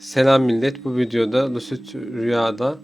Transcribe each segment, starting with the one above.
Selam millet. Bu videoda lucid rüyada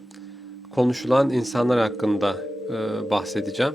konuşulan insanlar hakkında e, bahsedeceğim.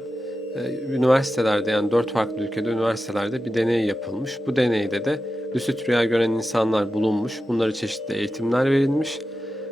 E, üniversitelerde yani dört farklı ülkede üniversitelerde bir deney yapılmış. Bu deneyde de lucid rüya gören insanlar bulunmuş. Bunlara çeşitli eğitimler verilmiş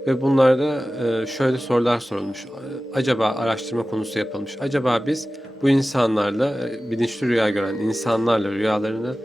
ve bunlarda e, şöyle sorular sorulmuş. Acaba araştırma konusu yapılmış. Acaba biz bu insanlarla e, bilinçli rüya gören insanlarla rüyalarını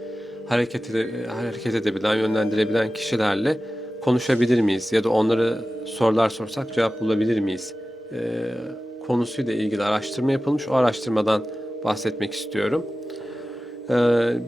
hareket, ede, hareket edebilen, yönlendirebilen kişilerle konuşabilir miyiz? Ya da onlara sorular sorsak cevap bulabilir miyiz? E, konusuyla ilgili araştırma yapılmış. O araştırmadan bahsetmek istiyorum. E,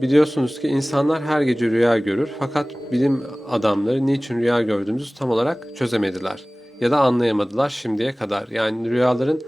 biliyorsunuz ki insanlar her gece rüya görür. Fakat bilim adamları niçin rüya gördüğümüzü tam olarak çözemediler. Ya da anlayamadılar şimdiye kadar. Yani rüyaların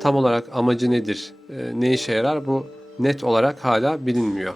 tam olarak amacı nedir, e, ne işe yarar bu net olarak hala bilinmiyor.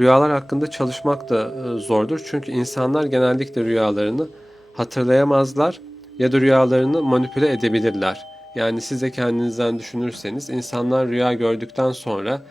Rüyalar hakkında çalışmak da e, zordur. Çünkü insanlar genellikle rüyalarını hatırlayamazlar ya da rüyalarını manipüle edebilirler. Yani siz de kendinizden düşünürseniz insanlar rüya gördükten sonra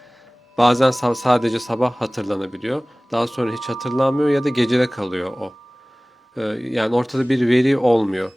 bazen sa- sadece sabah hatırlanabiliyor. Daha sonra hiç hatırlanmıyor ya da gecede kalıyor o. Ee, Yani ortada bir veri olmuyor.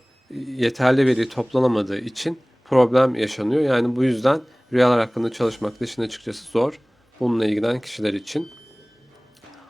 Yeterli veri toplanamadığı için problem yaşanıyor. Yani bu yüzden rüyalar hakkında çalışmak da işin açıkçası zor. Bununla ilgilenen kişiler için.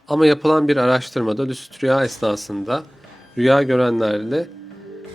Ama yapılan bir araştırmada lucid rüya esnasında rüya görenlerle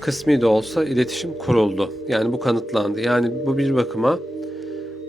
kısmi de olsa iletişim kuruldu. Yani bu kanıtlandı. Yani bu bir bakıma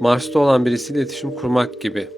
Mars'ta olan birisiyle iletişim kurmak gibi.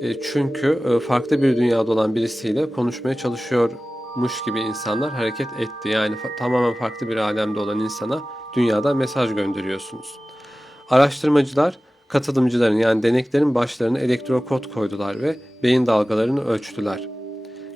E, çünkü e, farklı bir dünyada olan birisiyle konuşmaya çalışıyormuş gibi insanlar hareket etti. Yani fa- tamamen farklı bir alemde olan insana dünyadan mesaj gönderiyorsunuz. Araştırmacılar katılımcıların yani deneklerin başlarına elektrokod koydular ve beyin dalgalarını ölçtüler.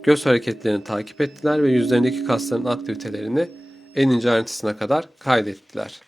Göz hareketlerini takip ettiler ve yüzlerindeki kasların aktivitelerini en ince ayrıntısına kadar kaydettiler.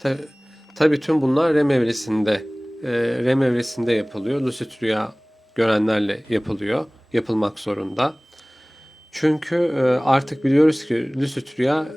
Tabi, tabii tüm bunlar REM evresinde e, REM evresinde yapılıyor. Lucid rüya görenlerle yapılıyor. Yapılmak zorunda. Çünkü e, artık biliyoruz ki lucid rüya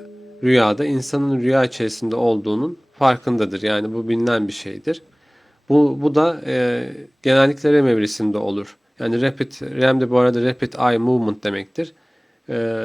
rüyada insanın rüya içerisinde olduğunun farkındadır. Yani bu bilinen bir şeydir. Bu, bu da e, genellikle REM evresinde olur. Yani rapid, REM de bu arada rapid eye movement demektir. E,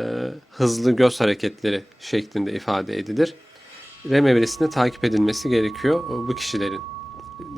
hızlı göz hareketleri şeklinde ifade edilir. REM evresinde takip edilmesi gerekiyor bu kişilerin.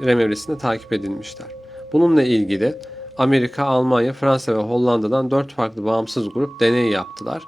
REM evresinde takip edilmişler. Bununla ilgili Amerika, Almanya, Fransa ve Hollanda'dan dört farklı bağımsız grup deney yaptılar.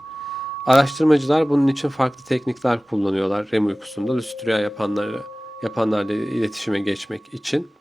Araştırmacılar bunun için farklı teknikler kullanıyorlar REM uykusunda rüya yapanları yapanlarla iletişime geçmek için.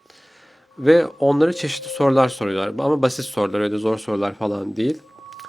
Ve onlara çeşitli sorular soruyorlar. Ama basit sorular öyle zor sorular falan değil.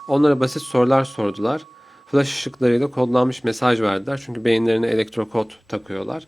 Onlara basit sorular sordular. Flash ışıklarıyla kodlanmış mesaj verdiler. Çünkü beyinlerine elektrokod takıyorlar.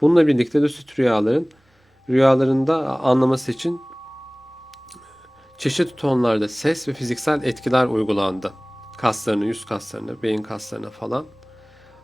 Bununla birlikte lucid rüyaların rüyalarında anlaması için çeşitli tonlarda ses ve fiziksel etkiler uygulandı. Kaslarına, yüz kaslarına, beyin kaslarına falan.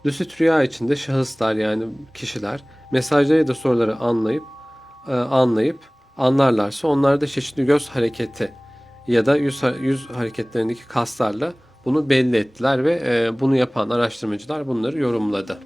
Lucid rüya içinde şahıslar yani kişiler mesajları ya da soruları anlayıp e, anlayıp anlarlarsa onlar da çeşitli göz hareketi ya da yüz, yüz hareketlerindeki kaslarla bunu belli ettiler ve e, bunu yapan araştırmacılar bunları yorumladı.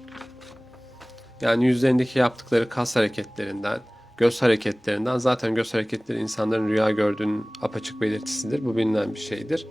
Yani yüzlerindeki yaptıkları kas hareketlerinden, göz hareketlerinden zaten göz hareketleri insanların rüya gördüğünün apaçık belirtisidir. Bu bilinen bir şeydir.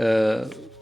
E,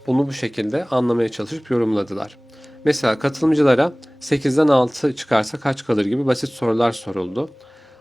bunu bu şekilde anlamaya çalışıp yorumladılar. Mesela katılımcılara 8'den 6 çıkarsa kaç kalır gibi basit sorular soruldu.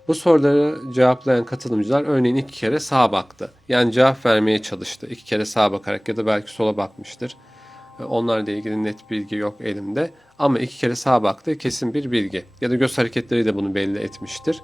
Bu soruları cevaplayan katılımcılar örneğin iki kere sağa baktı. Yani cevap vermeye çalıştı. İki kere sağa bakarak ya da belki sola bakmıştır. Onlarla ilgili net bilgi yok elimde. Ama iki kere sağa baktı kesin bir bilgi. Ya da göz hareketleri de bunu belli etmiştir.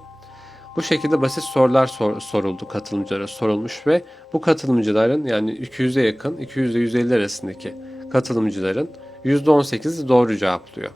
Bu şekilde basit sorular sor, soruldu katılımcılara sorulmuş ve bu katılımcıların yani 200'e yakın 200 ile 150 arasındaki katılımcıların %18'i doğru cevaplıyor.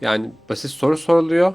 Yani basit soru soruluyor.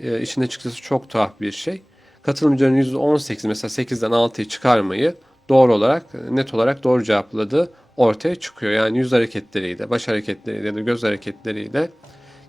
E, işin açıkçası çok tuhaf bir şey. Katılımcıların %18 mesela 8'den 6'yı çıkarmayı doğru olarak net olarak doğru cevapladığı ortaya çıkıyor. Yani yüz hareketleriyle, baş hareketleriyle ya da göz hareketleriyle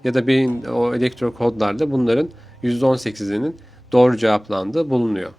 ya da beyin o elektrokodlarla bunların %18'inin doğru cevaplandığı bulunuyor.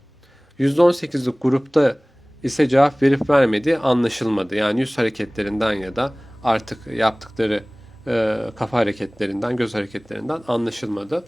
%18'lik grupta ise cevap verip vermediği anlaşılmadı. Yani yüz hareketlerinden ya da artık yaptıkları e, kafa hareketlerinden, göz hareketlerinden anlaşılmadı.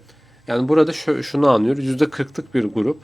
Yani burada şu, şunu anlıyoruz. %40'lık bir grup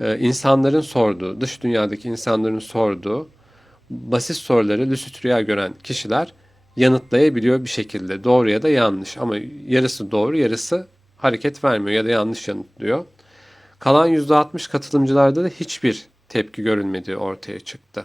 e, insanların sorduğu, dış dünyadaki insanların sorduğu basit soruları lucid rüya gören kişiler yanıtlayabiliyor bir şekilde. Doğru ya da yanlış ama yarısı doğru yarısı hareket vermiyor ya da yanlış yanıtlıyor. Kalan %60 katılımcılarda da hiçbir tepki görülmediği ortaya çıktı.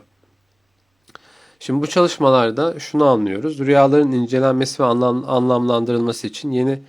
Şimdi bu çalışmalarda şunu anlıyoruz. Rüyaların incelenmesi ve anlam, anlamlandırılması için yeni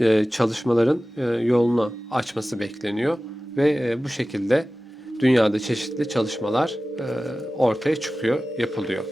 e, çalışmaların e, yolunu açması bekleniyor. Ve e, bu şekilde dünyada çeşitli çalışmalar e, ortaya çıkıyor, yapılıyor.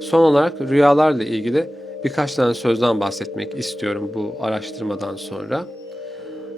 Son olarak rüyalarla ilgili birkaç tane sözden bahsetmek istiyorum bu araştırmadan sonra.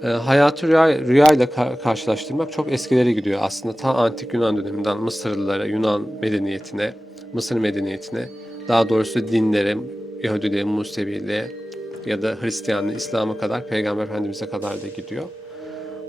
E, hayatı rüya, rüyayla ka- karşılaştırmak çok eskilere gidiyor aslında. Ta antik Yunan döneminden Mısırlılara, Yunan medeniyetine, Mısır medeniyetine, daha doğrusu dinlere, Yahudiliğe, Museviliğe ya da Hristiyanlığa, İslam'a kadar, Peygamber Efendimiz'e kadar da gidiyor.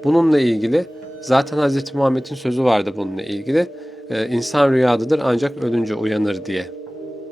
Bununla ilgili zaten Hz. Muhammed'in sözü vardı bununla ilgili. Ee, insan rüyadadır ancak ölünce uyanır diye.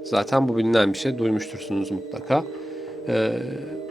Zaten bu bilinen bir şey duymuştursunuz mutlaka. Ee,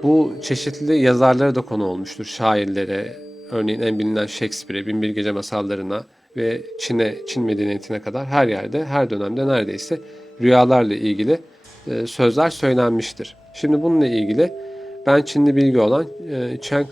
bu çeşitli yazarlara da konu olmuştur. Şairlere, örneğin en bilinen Shakespeare'e, Binbir Gece masallarına ve Çin'e, Çin medeniyetine kadar her yerde, her dönemde neredeyse rüyalarla ilgili e, sözler söylenmiştir. Şimdi bununla ilgili ben Çinli bilgi olan e, Cheng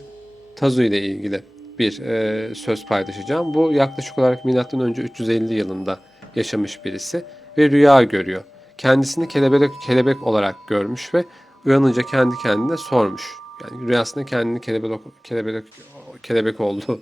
Tazu ile ilgili bir e, söz paylaşacağım. Bu yaklaşık olarak milattan önce 350 yılında yaşamış birisi ve rüya görüyor. Kendisini kelebek kelebek olarak görmüş ve uyanınca kendi kendine sormuş. Yani rüyasında kendini kelebek kelebek kelebek olduğunu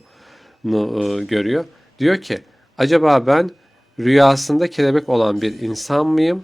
e, görüyor. Diyor ki acaba ben rüyasında kelebek olan bir insan mıyım?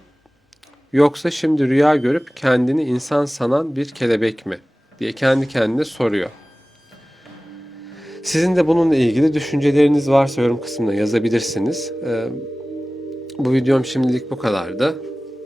Yoksa şimdi rüya görüp kendini insan sanan bir kelebek mi? diye kendi kendine soruyor. Sizin de bununla ilgili düşünceleriniz varsa yorum kısmına yazabilirsiniz. Ee, bu videom şimdilik bu kadardı.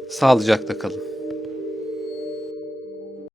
Sağlıcakla kalın.